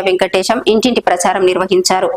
వెంకటేశం ఇంటింటి ప్రచారం నిర్వహించారు.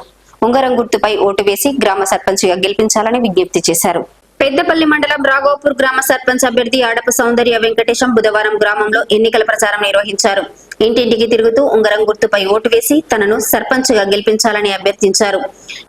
ఉంగరం గుర్తుపై ఓటు వేసి గ్రామ సర్పంచ్గా గెలిపించాలని విజ్ఞప్తి చేశారు. పెద్దపల్లి మండలం రాఘోపూర్ గ్రామ సర్పంచ్ అభ్యర్థి ఆడప సౌందర్య వెంకటేశం బుధవారం గ్రామంలో ఎన్నికల ప్రచారం నిర్వహించారు. ఇంటింటికి తిరుగుతూ ఉంగరం గుర్తుపై ఓటు వేసి తనను సర్పంచ్గా గెలిపించాలని అభ్యర్థించారు.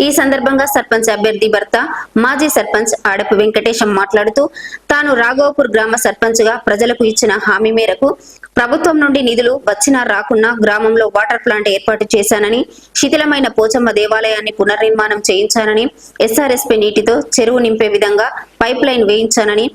ఈ సందర్భంగా సర్పంచ్ అభ్యర్థి భర్త మాజీ సర్పంచ్ ఆడపు వెంకటేశం మాట్లాడుతూ తాను రాఘోపూర్ గ్రామ సర్పంచ్గా ప్రజలకు ఇచ్చిన హామీ మేరకు ప్రభుత్వం నుండి నిధులు వచ్చినా రాకున్నా గ్రామంలో వాటర్ ప్లాంట్ ఏర్పాటు చేశానని శిథిలమైన పోచమ్మ దేవాలయాన్ని పునర్నిర్మాణం చేయించానని ఎస్ఆర్ఎస్పీ నీటితో చెరువు నింపే విధంగా పైప్ లైన్ వేయించానని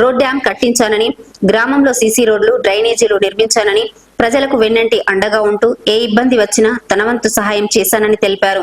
రోడ్ డ్యాం కట్టించానని గ్రామంలో సీసీ రోడ్లు డ్రైనేజీలు నిర్మించానని ప్రజలకు వెన్నంటి అండగా ఉంటూ ఏ ఇబ్బంది వచ్చినా తన వంతు సహాయం చేశానని తెలిపారు.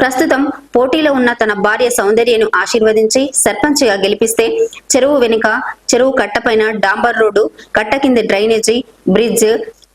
ప్రస్తుతం పోటీలో ఉన్న తన భార్య సౌందర్యను ఆశీర్వదించి సర్పంచ్గా గెలిపిస్తే చెరువు వెనుక చెరువు కట్టపైన డాంబర్ రోడ్డు కట్ట కింద డ్రైనేజీ బ్రిడ్జ్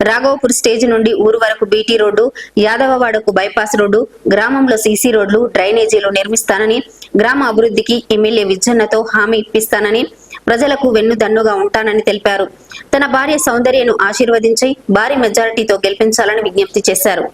రాఘవపూర్ స్టేజ్ నుండి ఊరు వరకు బీటీ రోడ్డు యాదవవాడకు బైపాస్ రోడ్డు గ్రామంలో సీసీ రోడ్లు డ్రైనేజీలు నిర్మిస్తానని గ్రామ అభివృద్ధికి ఎమ్మెల్యే విజన్నతో హామీ ఇప్పిస్తానని ప్రజలకు వెన్నుదన్నుగా ఉంటానని తెలిపారు. తన భార్య సౌందర్యను ఆశీర్వదించి భారీ మెజారిటీతో గెలిపించాలని విజ్ఞప్తి చేశారు.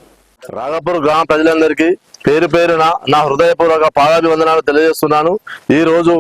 రాఘపూర్ గ్రామ ప్రజలందరికీ పేరు పేరున నా హృదయపూర్వక పాదాభివందనాలు తెలియజేస్తున్నాను. ఈ రోజు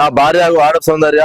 నా భార్య ఆడ సౌందర్య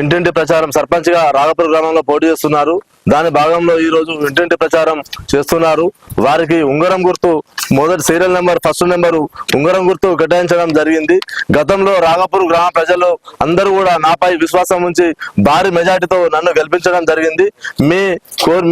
ఇంటింటి ప్రచారం సర్పంచ్గా రాఘపూర్ గ్రామంలో పోటీ చేస్తున్నారు. దాని భాగంలో ఈ రోజు ఇంటింటి ప్రచారం చేస్తున్నారు. వారికి ఉంగరం గుర్తు మొదటి సీరియల్ నెంబర్ ఫస్ట్ నెంబరు ఉంగరం గుర్తు కేటాయించడం జరిగింది. గతంలో రాగపూర్ గ్రామ ప్రజలు అందరూ కూడా నాపై విశ్వాసం ఉంచి భారీ మెజార్టీతో నన్ను గెలిపించడం జరిగింది. మీ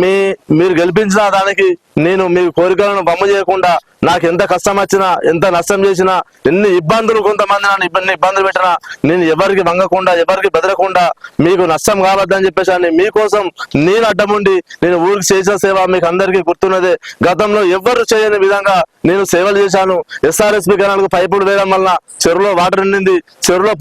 మీ మీరు గెలిపించిన దానికి నేను మీ కోరికలను బమ్ము చేయకుండా నాకు ఎంత కష్టం వచ్చినా ఎంత నష్టం చేసినా ఎన్ని ఇబ్బందులు కొంతమంది నన్ను ఇబ్బంది ఇబ్బందులు పెట్టినా నేను ఎవరికి వంగకుండా ఎవరికి బెదరకుండా మీకు నష్టం కావద్దని చెప్పేసి మీకోసం నేను అడ్డముండి నేను ఊరికి చేసిన సేవ మీకు అందరికీ గుర్తున్నదే. గతంలో ఎవ్వరు చేయని విధంగా నేను సేవలు చేశాను. ఎస్ఆర్ఎస్పి కెనాల్కు పైపులు వేయడం వల్ల చెరువులో వాటర్ నిండింది. చెరువులో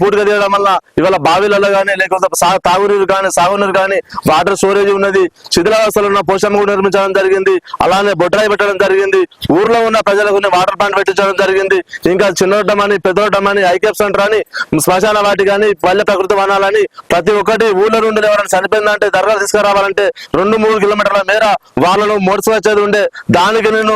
పూటగా తీయడం వల్ల ఇవాళ బావిలలో కానీ లేకపోతే తాగునీరు కానీ సాగునీరు కానీ వాటర్ స్టోరేజ్ ఉన్నది. శిథిలావస్థలు ఉన్న పోషణ కూడా నిర్మించడం జరిగింది. అలానే బొడ్రాయి పెట్టడం జరిగింది. ఊర్లో ఉన్న ప్రజలకు వాటర్ ప్లాంట్ పెట్టించడం జరిగింది. ఇంకా చిన్నోటం అని పెద్దోటం అని ఐకేప్ సెంటర్ అని శ్మశాన వాటి కానీ పల్లె ప్రకృతి వనాలని ప్రతి ఒక్కటి ఊళ్ళో నుండి ఎవరైనా చనిపోయిందంటే దర్గా తీసుకురావాలంటే రెండు మూడు కిలోమీటర్ల మేర వాళ్ళను మోడ్స్ వచ్చేది ఉండే. దానికి నేను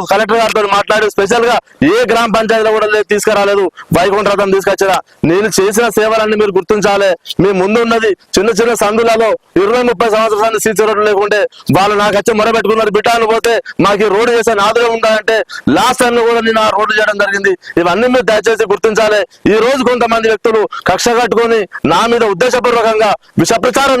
కలెక్టర్ గారితో మాట్లాడి స్పెషల్గా ఏ గ్రామ పంచాయతీలో కూడా లేదు తీసుకురాలేదు. వైకుంఠ రథం తీసుకొచ్చినా. నేను చేసిన సేవలన్నీ మీరు గుర్తించాలి. మీ ముందు ఉన్నది చిన్న చిన్న సందులలో ఇరవై ముప్పై సంవత్సరాలు సీసీ రోడ్లు లేకుంటే వాళ్ళు నాకు వచ్చి మొరబెట్టుకున్నారు. బిట్టాను పోతే మాకు ఈ రోడ్డు చేసే నాదుగా ఉండాలంటే లాస్ట్ టైం కూడా నేను ఆ రోడ్డు చేయడం జరిగింది. ఇవన్నీ మీరు దయచేసి గుర్తించాలి. ఈ రోజు కొంతమంది వ్యక్తులు కక్ష కట్టుకొని నా మీద ఉద్దేశపూర్వకంగా విష ప్రచారం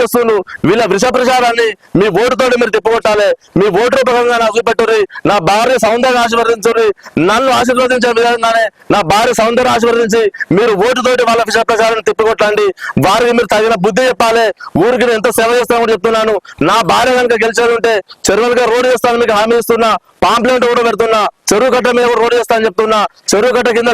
చేస్తున్నారు వీళ్ళ విష ప్రచారాన్ని మీ ఓటుతోటి మీరు తిప్పగొట్టాలి. మీ ఓటు రూపకంగా నాకు చూపెట్టుర్రి నా భార్య సౌందర్యం ఆశీర్వదించుర్రి. నన్ను ఆశీర్వదించిన విధంగానే నా భార్య సౌందర్యం ఆశీర్వదించి మీరు ఓటుతోటి వాళ్ళ విషయ ప్రచారం తిప్పికొట్టండి వారికి మీరు తగిన బుద్ధి చెప్పాలి. ఊరికి నేను ఎంతో సేవ చేస్తామని చెప్తున్నాను. నా భార్య కనుక గెలిచేది ఉంటే చెరువులుగా రోడ్డు చేస్తాను మీకు హామీ ఇస్తున్నా. పాంప్లెంట్ కూడా పెడుతున్నా. చెరువు కట్ట మీద కూడా రోడ్ చేస్తా అని చెప్తున్నా. చెరువు కట్ట కింద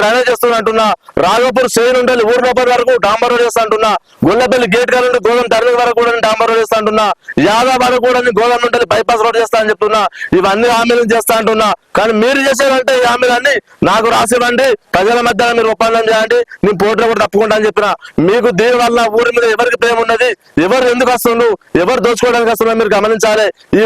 డ్రైనేజ్ చేస్తున్నా అంటున్నా. రాఘపూర్ సేన్ ఉండాలి ఊరు లోపల వరకు డాంబర్ రోడ్ చేస్తా అంటున్నా. గుల్లపల్లి గేట్ కాడ నుండి గోదాం టర్నింగ్ వరకు కూడా డాంబర్ రోడ్ చేస్తా అంటున్నా. యాదాబాద్ వరకు కూడా గోదాం నుండి బైపాస్ రోడ్ చేస్తా అని చెప్తున్నా. ఇవన్నీ హామీలు చేస్తా అంటున్నా. కానీ మీరు చేసేదంటే ఈ హామీలన్నీ నాకు రాసివ్వండి. ప్రజల మధ్య మీరు ఒప్పందం చేయండి. నేను పోటీలో కూడా తప్పుకుంటా అని చెప్పిన. మీకు దీని వల్ల ఊరి మీద ఎవరికి ప్రేమ ఉన్నది? ఎవరు ఎందుకు వస్తుండ్రు? ఎవరు దోచుకోవడానికి వస్తున్నారు మీరు గమనించాలి. ఈ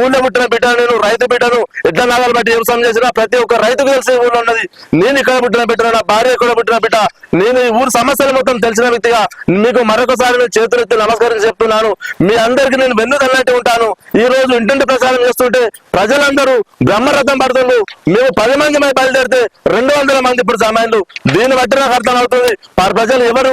ఊళ్ళో పుట్టిన బిడ్డ నేను రైతు బిడ్డను ఎడ్ల నాగాలు బట్టి వ్యవసాయం చేసినా ప్రతి ఒక రైతుకు తెలిసి ఊళ్ళో ఉన్నది. నేను ఇక్కడ పుట్టిన బిడ్డ నా భార్య ఇక్కడ పుట్టిన బిడ్డ. నేను ఈ ఊరు సమస్యలు మొత్తం తెలిసిన వ్యక్తిగా మీకు మరొకసారి నేను చేతులెత్తి నమస్కారం చెప్తున్నాను. మీ అందరికి నేను వెన్ను ఉంటాను. ఈ రోజు ఇంటింటి ప్రచారం చేస్తుంటే ప్రజలందరూ బ్రహ్మరథం పడుతుండ్రు. మేము పది మంది మై బయలుదేరితే రెండు వందల మంది ఇప్పుడు సమయంలో దీన్ని బట్టి నాకు అర్థం అవుతుంది. వారి ప్రజలు ఎవరు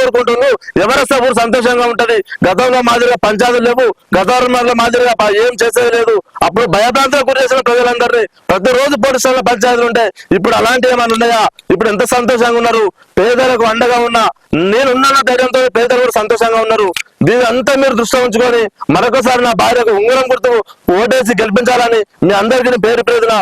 కోరుకుంటున్నారు ఎవరొస్తే ఊరు సంతోషంగా ఉంటది. గతంలో మాదిరిగా పంచాయతీలు లేవు. గతంలో మాదిరిగా ఏం చేసేది లేదు. అప్పుడు భయభ్రాంతులకు గురి చేసిన ప్రజలందరినీ ప్రతిరోజు పోలీస్ పంచాయతీ పంచాయతీలు ఉంటాయి ఇప్పుడు అలాంటి ఏమైనా ఉన్నాయా? ఇప్పుడు ఎంత సంతోషంగా ఉన్నారు? పేదలకు అండగా ఉన్నా నేనున్న ధైర్యంతో పేదలు కూడా సంతోషంగా ఉన్నారు. దీని అంతా మీరు దృష్టిలో ఉంచుకొని మరొకసారి నా భార్యకు ఉంగరం గుర్తు ఓటేసి గెలిపించాలని మీ అందరికీ పేరు పేరున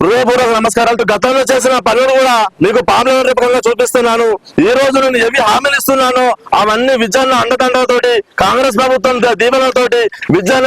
హృదయపూర్వక నమస్కారాలు గతంలో చేసిన పనులు కూడా మీకు పాపులర్ రూపంలో చూపిస్తున్నాను. ఈ రోజు నేను ఏవి హామీలు ఇస్తున్నానో అవన్నీ విజయాన్ని అండదండలతోటి కాంగ్రెస్ ప్రభుత్వం ద- దీవెనలతోటి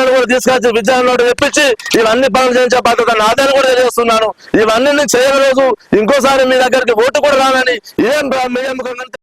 కూడా తీసుకొచ్చి విద్యాలను తెప్పించి ఇవన్నీ పనులు చేయించే బాధ్యత నాదని కూడా తెలియజేస్తున్నాను. ఇవన్నీ చేయని రోజు ఇంకోసారి మీ దగ్గరికి ఓటు కూడా రానని ఏం మీ ఎన్నుకోనంటే